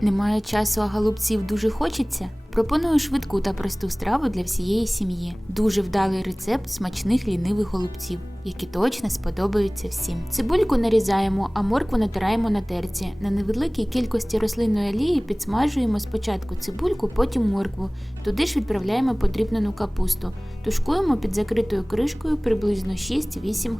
Немає часу, а голубців дуже хочеться? Пропоную швидку та просту страву для всієї сім'ї. Дуже вдалий рецепт смачних лінивих голубців, які точно сподобаються всім. Цибульку нарізаємо, а моркву натираємо на терці. На невеликій кількості рослинної олії підсмажуємо спочатку цибульку, потім моркву. Туди ж відправляємо подрібнену капусту. Тушкуємо під закритою кришкою приблизно 6-8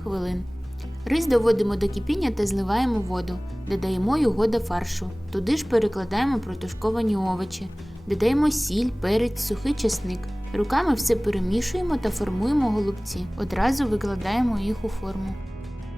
хвилин. Рис доводимо до кипіння та зливаємо воду. Додаємо його до фаршу. Туди ж перекладаємо протушковані овочі. Додаємо сіль, перець, сухий чесник. Руками все перемішуємо та формуємо голубці. Одразу викладаємо їх у форму.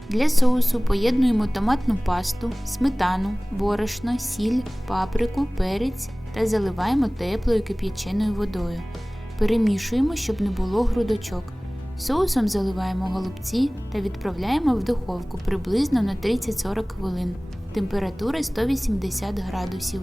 Для соусу поєднуємо томатну пасту, сметану, борошно, сіль, паприку, перець та заливаємо теплою кип'яченою водою. Перемішуємо, щоб не було грудочок. Соусом заливаємо голубці та відправляємо в духовку приблизно на 30-40 хвилин. Температура 180 градусів.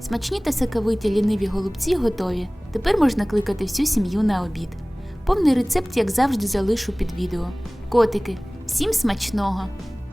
Смачні та соковиті ліниві голубці готові. Тепер можна кликати всю сім'ю на обід. Повний рецепт, як завжди, залишу під відео. Котики, всім смачного!